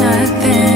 nothing.